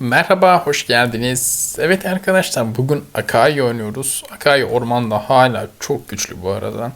Merhaba, hoş geldiniz. Evet arkadaşlar, bugün Akai oynuyoruz. Akai ormanda hala çok güçlü bu arada.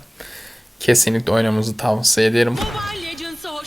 Kesinlikle oynamanızı tavsiye ederim.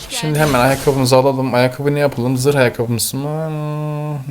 Şimdi hemen ayakkabımızı alalım. Ayakkabı ne yapalım? Zırh ayakkabımız mı?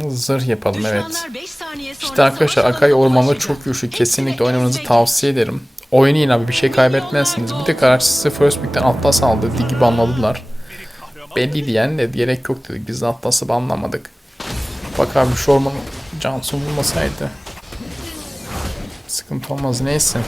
Zırh yapalım, evet. Düşmanlar 5 saniye sonra İşte arkadaşlar Akai ormanda çok güçlü. Kesinlikle oynamanızı tavsiye ederim. Oynayın abi, bir şey kaybetmezsiniz. Bir de karşısı First Pick'ten Atlas aldı. Digi banladılar. Belliydi yani de gerek yok dedik. Biz de Atlas'ı banlamadık. Bak abi şu orman Johnson vurmasaydı. Sıkıntı olmaz neyse.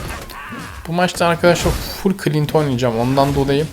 Bu maçta arkadaşlar full Clint oynayacağım. Ondan dolayı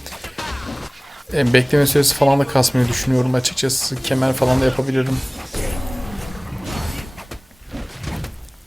e, bekleme süresi falan da kasmayı düşünüyorum açıkçası. Kemer falan da yapabilirim.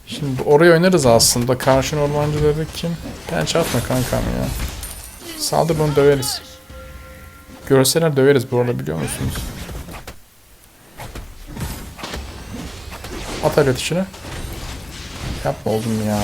Şimdi oraya oynarız aslında. Karşı ormancıları kim? Ben çarpma kankam ya. Saldır bunu döveriz. Görseler döveriz bu arada biliyor musunuz? At alet. Yapma oğlum ya.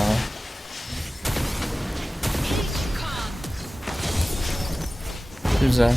Güzel.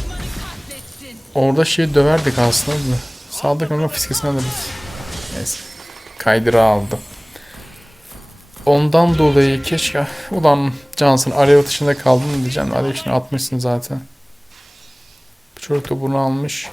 Orada şeyi döverdik aslında da. Saldık ama fiskesine alırız. Neyse. Kaydıra aldı. Ondan dolayı keşke ulan Johnson alev atışında kaldın diyeceğim. Alev içine atmışsın zaten. Çocuk da bunu almış.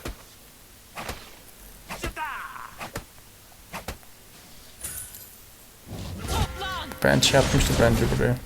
Ben şey atmıştı bence buraya.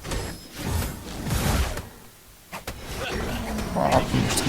Aa.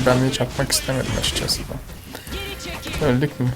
Ben de hiç atmak istemedim açıkçası da. Öldük mü?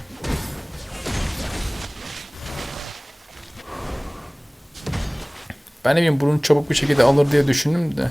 Ben eminim bunu çabuk bir şekilde alır diye düşündüm de.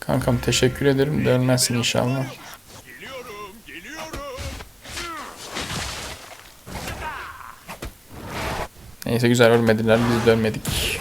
Kankam teşekkür ederim de ölmezsin inşallah. Neyse güzel ölmediler biz de ölmedik.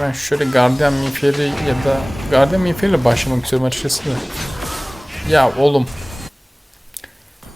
Hemen şöyle Guardian Miğferi ya da Guardian Miğferi'yle başlamak istiyorum açıkçası da. Ya oğlum.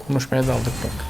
Konuşmaya daldık bak.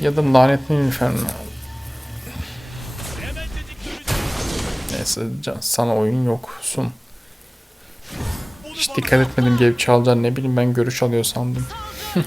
Ya da lanetli inferno. Neyse can- sana oyun yoksun. Hiç dikkat etmedim gelip çalacağını ne bileyim ben görüş alıyor sandım.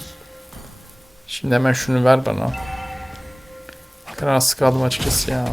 Şimdi hemen şunu ver bana. Kararsız kaldım açıkçası ya.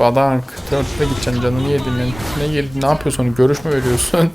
Badank, Turtle'a gideceksin canını yedin ya. Ne yedin, ne yapıyorsun onu, görüş mü veriyorsun?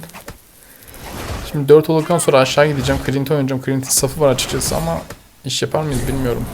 Şimdi 4 olduktan sonra aşağı gideceğim. Clint oynayacağım. Clint'in safı var açıkçası ama iş yapar mıyız bilmiyorum.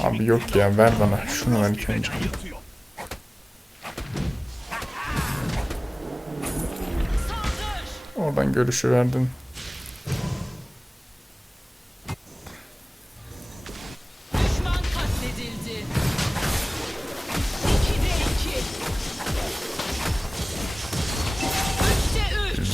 Abi yok ya ver bana. Şunu ver önce. Oradan görüşü verdin.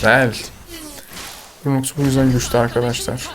Güzel. Lunox bu yüzden güçlü arkadaşlar.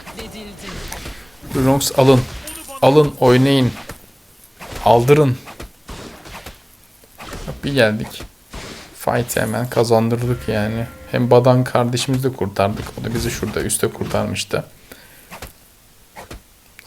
Lunox alın. Alın oynayın. Aldırın. Bir geldik. Fight hemen kazandırdık yani. Hem Badan kardeşimizi de kurtardık. O da bizi şurada üstte kurtarmıştı.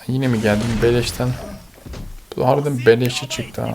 Yine mi geldim beleşten? Bu harbiden beleşi çıktı ha.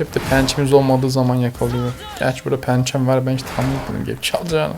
Hep de pençemiz olmadığı zaman yakalıyor. Gerçi burada pençem var ben hiç tahmin etmedim gelip çalacağını.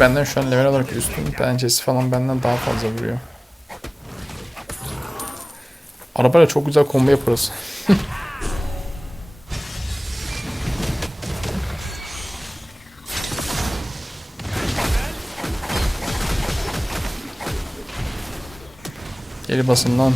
Benden şu an level olarak üstün pençesi falan benden daha fazla vuruyor. Arabayla çok güzel combo yaparız. Geri basın lan.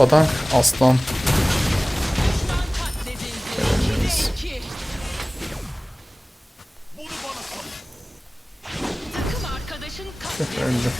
Badank aslan. Düşman katledildi. 2'de 2. Takım arkadaşın katledildi. Öldü.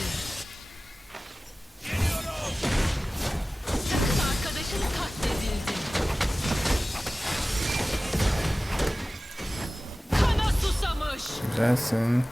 Güzelsin.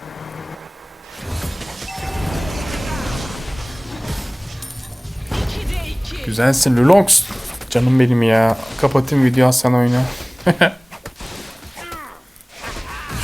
Güzelsin Lunox. Canım benim ya. Kapatayım video sen oyna.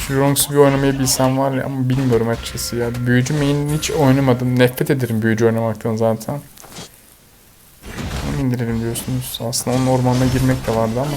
Şu Ronx'u bir oynamayı bilsem var ya ama bilmiyorum açıkçası ya. Büyücü main'ini hiç oynamadım. Nefret ederim büyücü oynamaktan zaten. indirelim diyorsunuz. Aslında onun ormanına girmek de vardı ama.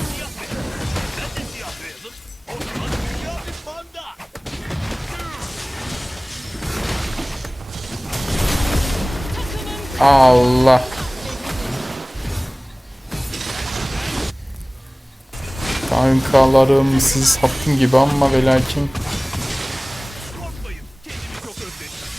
Allah. Kankalarım sizi sattım gibi ama ve lakin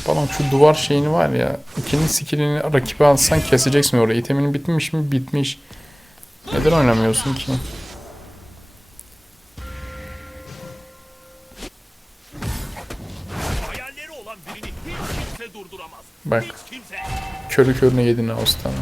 Falan şu duvar şeyini var ya ikinci skillini rakibe alsan keseceksin orayı. İteminin bitmiş mi? Bitmiş. Neden oynamıyorsun ki? Bak körü körüne yedin Ağustos'tan.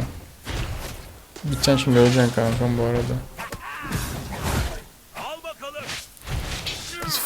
Gideceksin şimdi öleceksin kankam bu arada.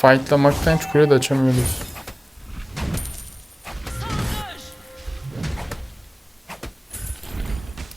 Fightlamaktan çukura da açamıyoruz. Saldır.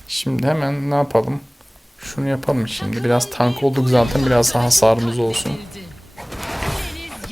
Şimdi hemen ne yapalım? Şunu yapalım şimdi. Biraz tank olduk zaten biraz daha hasarımız olsun.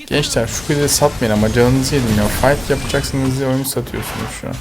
Gençler şu kuleyi satmayın ama canınızı yedim ya. Fight yapacaksınız diye oyunu satıyorsunuz şu an.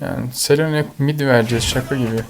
Yani Selena'ya mid vereceğiz şaka gibi.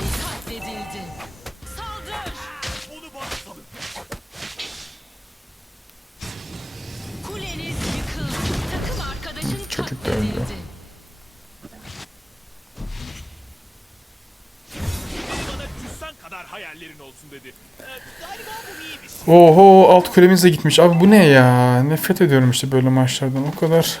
Oho alt kulemiz de gitmiş. Abi bu ne ya? Nefret ediyorum işte böyle maçlardan. O kadar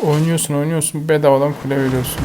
oynuyorsun oynuyorsun bedavadan kule veriyorsun.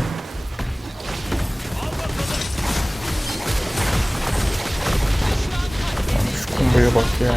Şu komboya bak ya.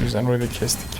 Güzel orayı da kestik.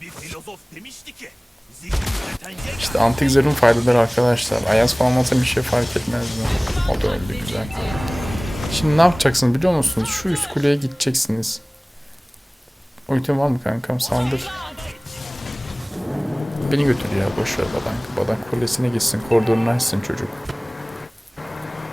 Bir filozof demişti ki. Zihni İşte antik zırhın faydaları arkadaşlar. Ayaz falan olsa bir şey fark etmezdi. O da öyle güzel. Şimdi ne yapacaksınız biliyor musunuz? Şu üst kuleye gideceksiniz. Ultim var mı kankam? Saldır. Beni götür ya boş ver badan. Badan kulesine gitsin. Koridorunu açsın çocuk.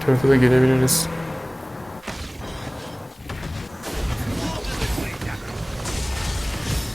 Turtle'a da gelebiliriz.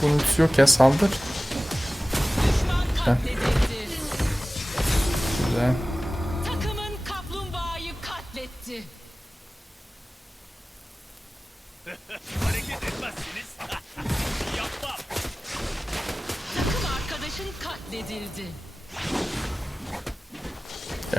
Bunun yok ya saldır. Katledildi.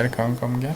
Gel kankam gel.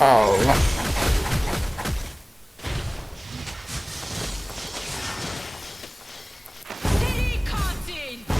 Allah.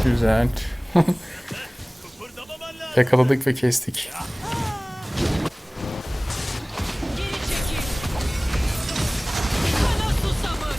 Güzel. Yakaladık ve kestik.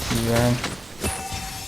Güzel.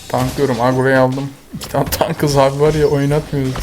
Tanklıyorum. Agro'yu aldım. İki tane tankız abi var ya oynatmıyoruz.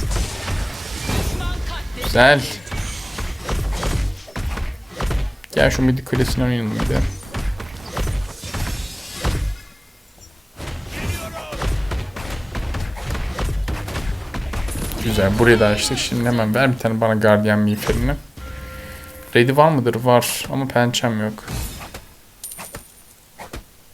Güzel. Gel şu midi kulesine oynayalım bir de. Güzel. Burayı da açtık. Şimdi hemen ver bir tane bana gardiyan miğferini. Ready var mıdır? Var. Ama pençem yok.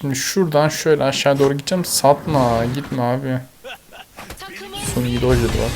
Şimdi şuradan şöyle aşağı doğru gideceğim. Satma. Gitme abi. Sonu iyi dojladı bak.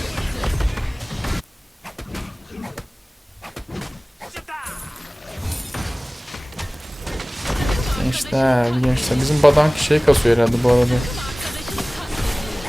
Gençler, gençler. Bizim badank şey kasıyor herhalde bu arada. arkadaşın katledildi.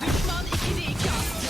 Düşman 2'de 2 attı.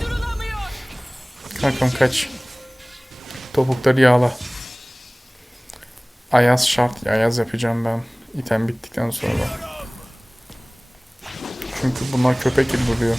Durdurulamıyor. Kankam kaç. Topukları yağla. Ayaz şart. Ayaz yapacağım ben. İtem bittikten sonra. Çünkü bunlar köpek gibi vuruyor.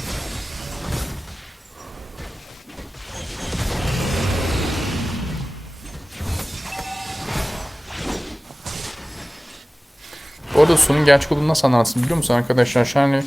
Bu arada sonun gerçek olduğunu nasıl anlarsın biliyor musun arkadaşlar? Şu an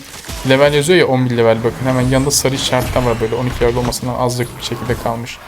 level yazıyor ya 11 level bakın hemen yanında sarı işaretler var böyle 12 level olmasından azlık bir şekilde kalmış.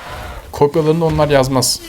Kopyalarında onlar yazmaz.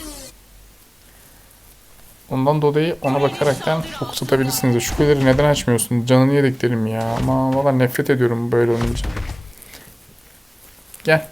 Ondan dolayı ona bakaraktan fokus atabilirsiniz. Şu kuleleri neden açmıyorsun? Canını yediklerim ya. Ama valla nefret ediyorum böyle olunca. Gel.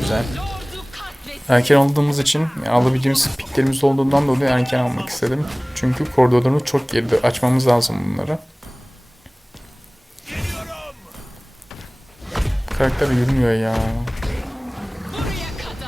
Güzel. Erken aldığımız için alabileceğimiz piklerimiz olduğundan dolayı erken almak istedim. Çünkü koridorlarımız çok geride. Açmamız lazım bunları. Karakter yürümüyor ya.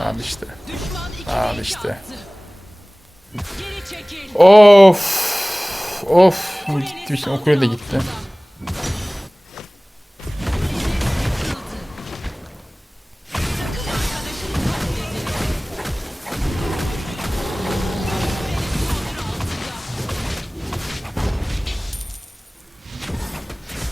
Abi işte. Abi işte. Of. Of. Gitti işte. O kule de gitti.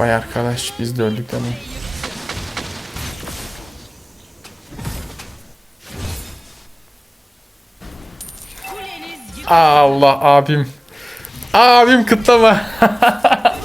Vay arkadaş biz de öldük yıkıldı. Allah abim. Abim kıtlama.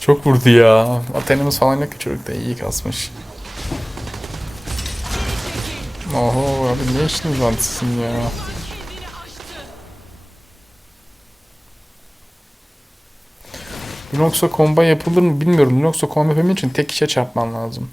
Çok vurdu ya. Atenimiz falan yok çocuk da iyi kasmış. Oho abi ne işiniz var sizin ya? Lunox'a comba yapılır mı bilmiyorum. Lunox'a comba yapabilmek için tek kişiye çarpman lazım.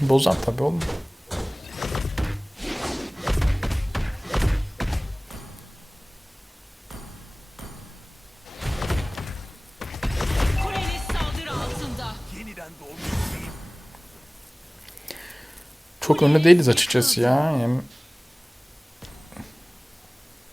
Bozar tabi oğlum. Çok önde değiliz açıkçası ya. Yani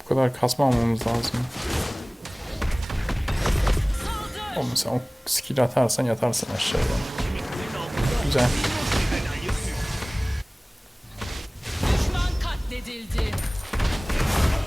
bu kadar kasmamamız lazım. Oğlum sen o skill atarsan yatarsın aşağıya. Güzel.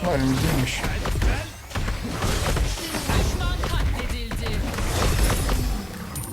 Var değilmiş.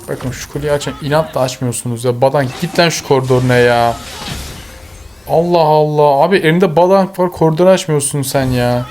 Bakın şu kuleyi açın. inatla açmıyorsunuz ya. Badan git lan şu koridoruna ya. Allah Allah. Abi elimde badank var. Koridoru açmıyorsun sen ya.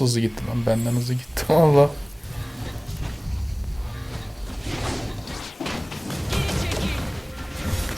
Nasıl hızlı gitti lan? Benden hızlı gitti. Valla.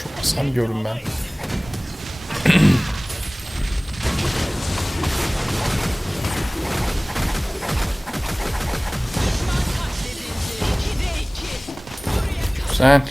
Çok kısa diyorum ben. Güzel.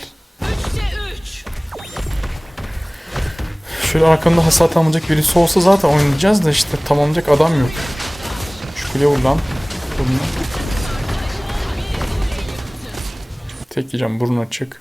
Şöyle arkamda hasat almayacak birisi olsa zaten oynayacağız da işte tamamlayacak adam yok. Şu kuleye vur lan. Lan. Tek yiyeceğim burun açık.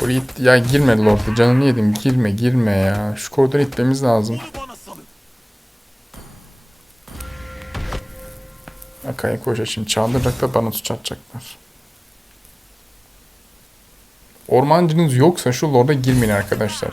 Buraya it- ya girme Lord'a canını yedim girme girme ya. Şu koridora itmemiz lazım. Akaya koşa şimdi çaldıracak da bana suç atacaklar. Ormancınız yoksa şu Lord'a girmeyin arkadaşlar.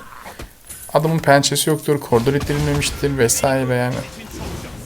Adamın pençesi yoktur, koridor ittirilmemiştir vesaire yani.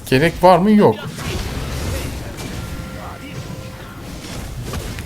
Gerek var mı? Yok.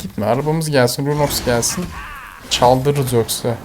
Gitme arabamız gelsin, Runox gelsin. Çaldırırız yoksa.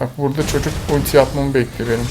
Bak burada çocuk ulti atmamı bekliyor benim.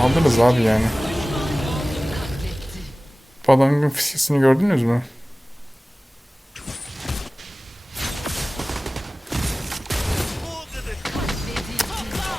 Çaldırırız abi yani. Badangın fiskesini gördünüz mü?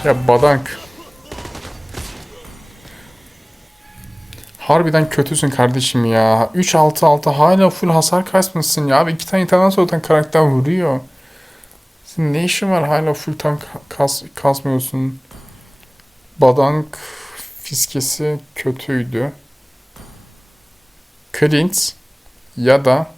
Ya badank. Harbiden kötüsün kardeşim ya. 3-6-6 hala full hasar kasmışsın ya. Abi iki tane internet zaten karakter vuruyor. Senin ne işin var hala full tank kas, kasmıyorsun. Badank fiskesi kötüydü. Clint ya da.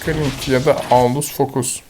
Flint ya da Aulus Focus.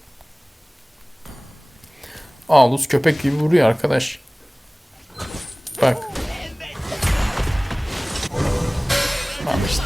Aulus köpek gibi vuruyor arkadaş. Bak. Tamam işte.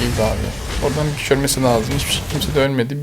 İyi abi. Oradan bir şey lazım. Hiçbir şey, kimse de ölmedi.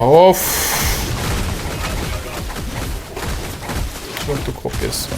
Of. Çok kopyası.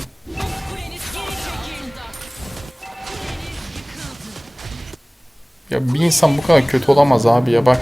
Ya bir insan bu kadar kötü olamaz abi ya bak.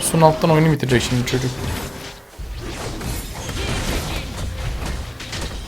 Sun alttan oyunu bitirecek şimdi çocuk.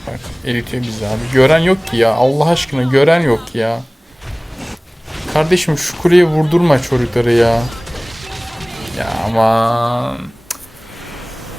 Bak eritiyor bizi abi. Gören yok ki ya. Allah aşkına gören yok ya. Kardeşim şu kuleye vurdurma çocukları ya. Ya aman.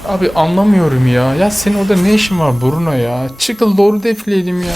Abi anlamıyorum ya. Ya senin orada ne işin var Bruno ya? Çıkıl doğru defleyelim ya.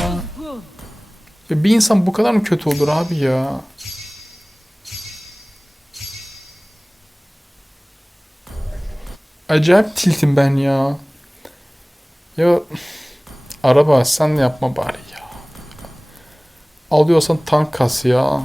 ya. Bir insan bu kadar mı kötü olur abi ya? Acayip tiltim ben ya. Ya araba sen yapma bari ya. Alıyorsan tank kas ya.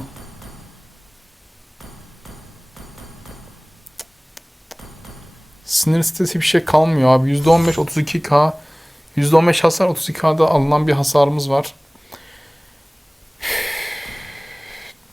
Sinir sitesi bir şey kalmıyor abi. %15 32k %15 hasar 32k'da alınan bir hasarımız var.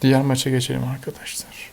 Diğer maça geçelim arkadaşlar.